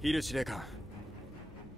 ヒル司令官。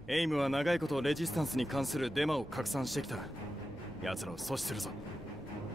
エイムは長いことレジスタンスに関するデマを拡散してきた。奴らを阻止するぞ。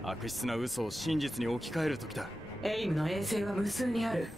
悪質な嘘を真実に置き換える時だ。エイムの衛星は無数にある。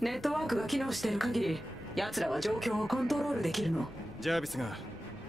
ネットワークが機能している限り奴らは状況をコントロールできるの。ジャービスが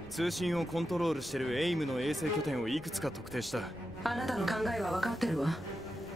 通信をコントロールしてるエイムの衛星拠点をいくつか特定した。あなたの考えは分かってるわ。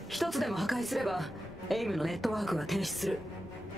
一つでも破壊すればエイムのネットワークが停止する。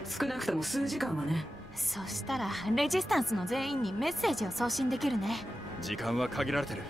少なくとも数時間はねそしたらレジスタンスの全員にメッセージを送信できるね。時間は限られてる。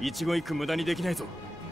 一期一句無駄にできないぞ。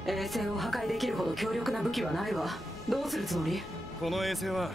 衛星を破壊できるほど強力な武器はないわ。どうするつもり？この衛星は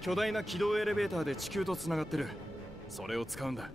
巨大な軌道エレベーターで地球とつながってる。それを使うんだ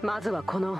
まずはこの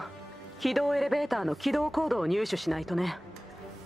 軌道エレベーターの起動コードを入手しないとね。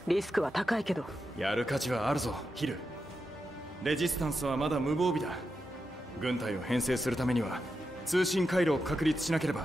リスクは高いけど。やる価値はあるぞヒル。レジスタンスはまだ無防備だ。軍隊を編成するためには通信回路を確立しなければ。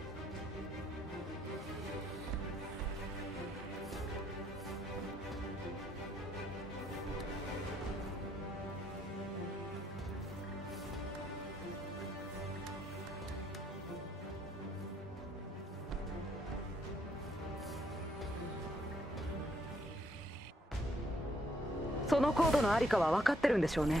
そのコードのありかは分かってるんでしょうね。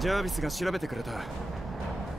ジャービスが調べてくれた。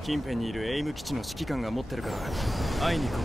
近辺にいるエイム基地の指揮官が持ってるから会いに行こ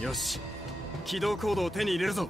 う。よし。起動コードを手に入れるぞ。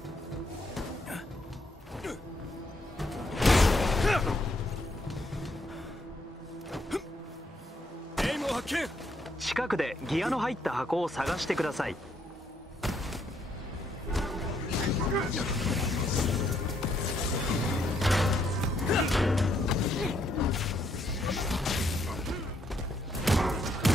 でギアの入った箱を探してください。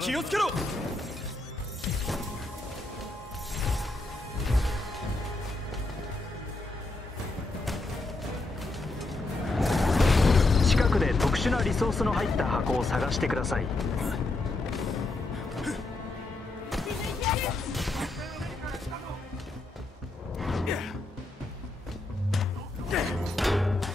気をつけろ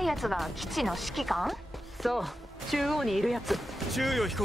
いやつが基地の指揮官？そう中央にいるやつ注意を引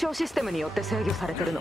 証システムによって制御されてるの。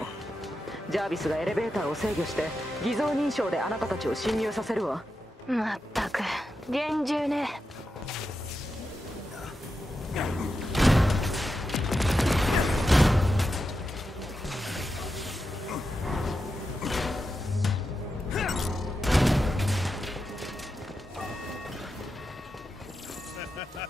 ジャービスがエレベーターを制御して偽造認証であなたたちを侵入させるわ。まったく。厳重ね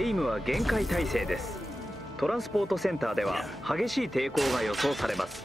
エイムは限界態勢です。トランスポートセンターでは激しい抵抗が予想されます。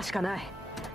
今しかない。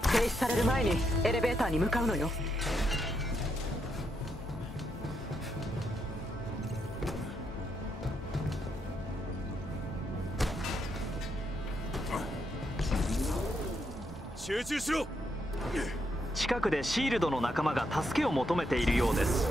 停止される前にエレベーターに向かうのよ。集中しろ。近くでシールドの仲間が助けを求めているようです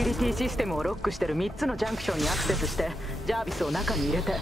キュリティシステムをロックしてる3つのジャンクションにアクセスしてジャービスを中に入れてエイ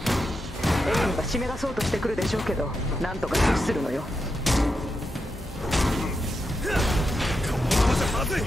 ムが締め出そうとしてくるでしょうけどなんとか阻止するのよ。まずい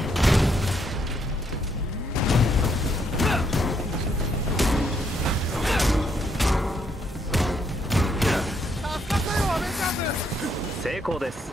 成功です。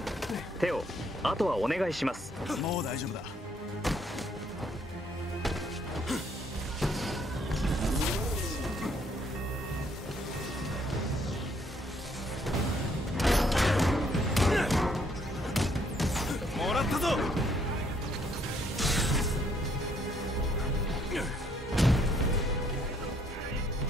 テオあとはお願いします。もう大丈夫だ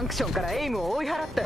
ジャンクションからエイムを追い払って。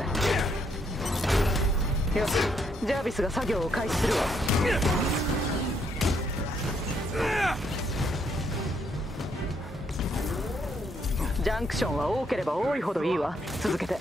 よしジャービスが作業を開始するわ。ジャンクションは多ければ多いほどいいわ。続けて。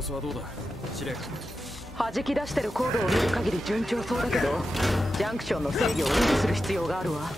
様子はどうだ？司令官。弾き出してるコードを見る限り順調そうだけどジャンクションの制御を維持する必要があるわ。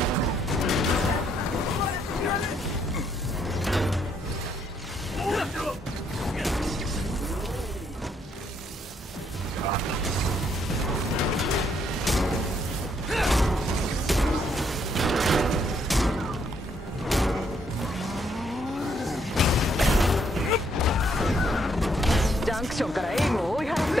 ションからエイムを追い払って。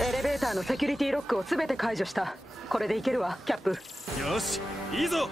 エレベーターのセキュリティロックを全て解除した。これでいけるわキャップ。よしいいぞ。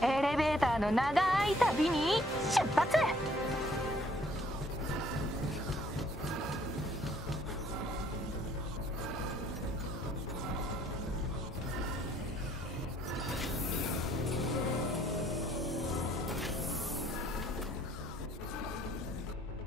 エレベーターの長い旅に出発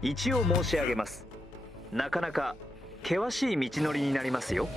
一応申し上げます。なかなか険しい道のりになりますよ。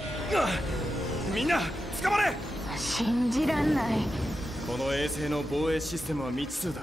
みんな捕まれ。信じらんない。この衛星の防衛システムは未知数だ。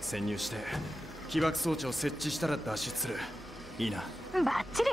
潜入して起爆装置を設置したら脱出する。いいな。バッチリ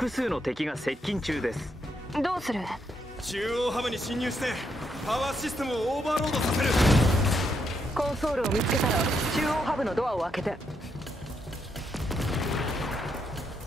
複数の敵が接近中です。どうする？中央ハブに侵入してパワーシステムをオーバーロードさせる。コンソールを見つけたら中央ハブのドアを開けて。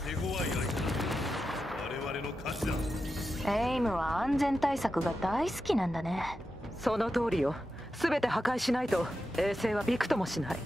手強い相手だ。我々の勝ちだ。エイムは安全対策が大好きなんだね。その通りよ。全て破壊しないと。衛星はびくともしない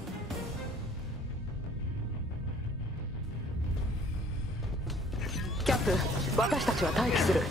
私たちは待機する。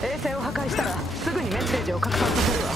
衛星を破壊したらすぐにメッセージを拡散させるわ。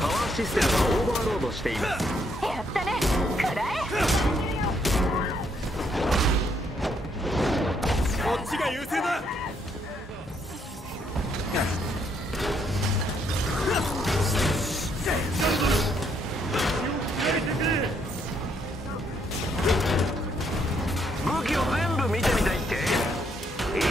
パワーシステムはオーバーロードしています。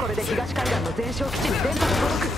これで東海岸の全焼基地に電波が届く。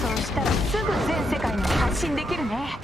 そうしたらすぐ全世界に発信できるね。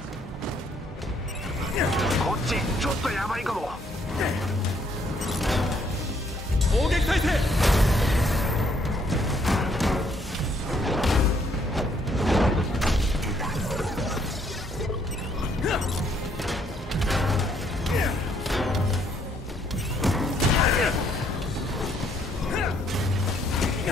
こっちちょっとヤバいかも。砲撃態勢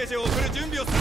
セージを送る準備をする。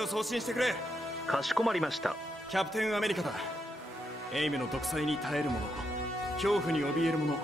を送信してくれ。かしこまりました。キャプテンアメリカだ。エイムの独裁に耐える者恐怖に怯える者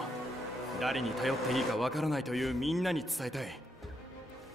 誰に頼っていいかわからないというみんなに伝えたい。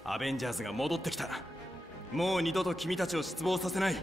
アベンジャーズが戻ってきた。もう二度と君たちを失望させない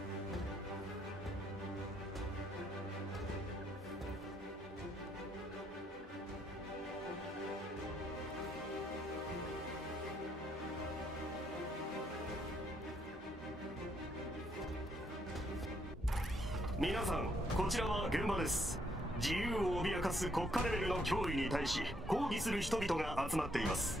皆さんこちらは現場です。自由を脅かす国家レベルの脅威に対し抗議する人々が集まっています。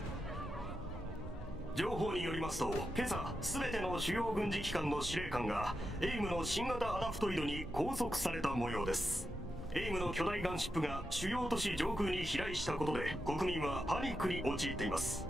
情報によりますと今朝全ての主要軍事機関の司令官がエイムの新型アダプトイドに拘束された模様です。エイムの巨大ガンシップが主要都市上空に飛来したことで国民はパニックに陥っています。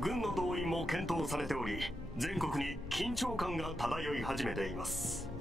軍の動員も検討されており全国に緊張感が漂い始めています。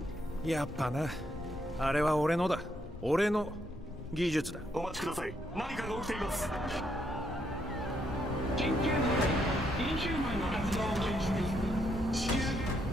やっぱな。あれは俺のだ。俺の技術だ。お待ちください。何かが起きています。緊急事態インヒューマンの活動を禁止至急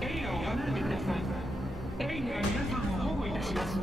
エイラを離れてください。エイムが皆さんを保護いたします。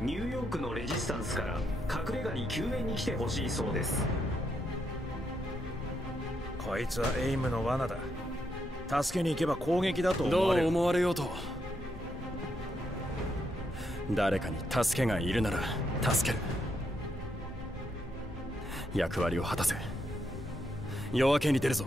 ニューヨークのレジスタンスから隠れ家に救援に来てほしいそうです。こいつはエイムの罠だ。助けに行けば攻撃だと思どわれる。う思われようと誰かに助けがいるなら助ける。役割を果たせ。夜明けに出るぞ。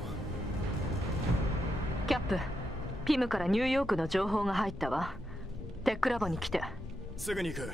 キャップピムからニューヨークの情報が入ったわ。テックラボに来て。すぐに行く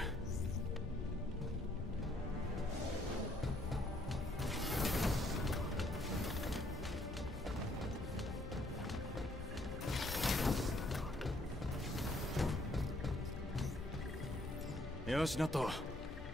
よしナット。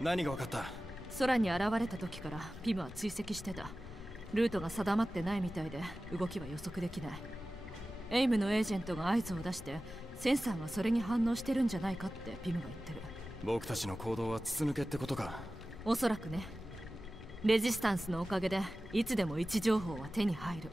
何が分かった？空に現れた時からピムは追跡してた。ルートが定まってないみたいで動きは予測できない。エイムのエージェントが合図を出してセンサーがそれに反応してるんじゃないかってピムが言ってる。僕たちの行動は筒抜けってことか。おそらくね。レジスタンスのおかげでいつでも位置情報は手に入る。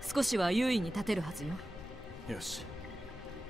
少しは優位に立てるはずよ。よし。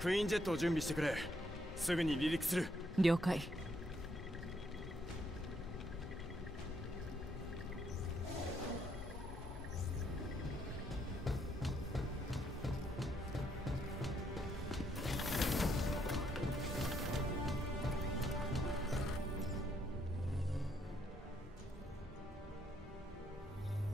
クイーンジェットを準備してくれ。すぐに離陸する。了解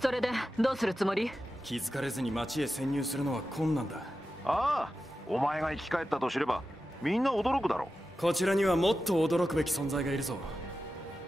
それでどうするつもり？気づかれずに町へ潜入するのは困難だ。ああお前が生き返ったと知ればみんな驚くだろこちらにはもっと驚くべき存在がいるぞ。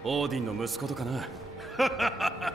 オーディンの息子とかな。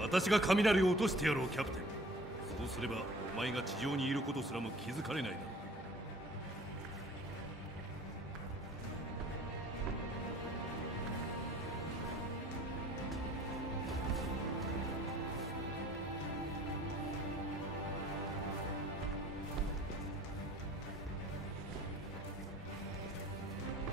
私が雷を落としてやろうキャプテン。そうすればお前が地上にいることすらも気づかれないだろう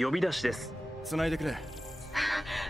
呼び出しです。繋いでくれ。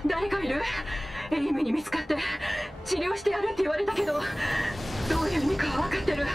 誰かいる？エイムに見つかって治療してやるって言われたけどどういう意味か分かってる。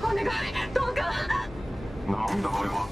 お願い。どうか。なんだこれは。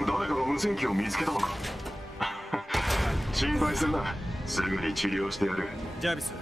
誰かが無線機を見つけたのか。心配するな。すぐに治療してやる。ジャービス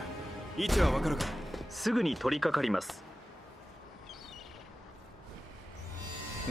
位置は分かるか？すぐに取り掛かります。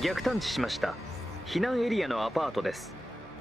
逆探知しました。避難エリアのアパートです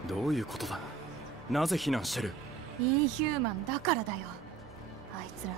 どういうことだ？なぜ避難してる？インヒューマンだからだよ。あいつら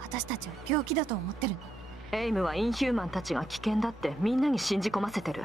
私たちを病気だと思ってるの。エイムはインヒューマンたちが危険だってみんなに信じ込ませてる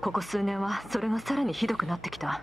ここ数年はそれがさらにひどくなってきた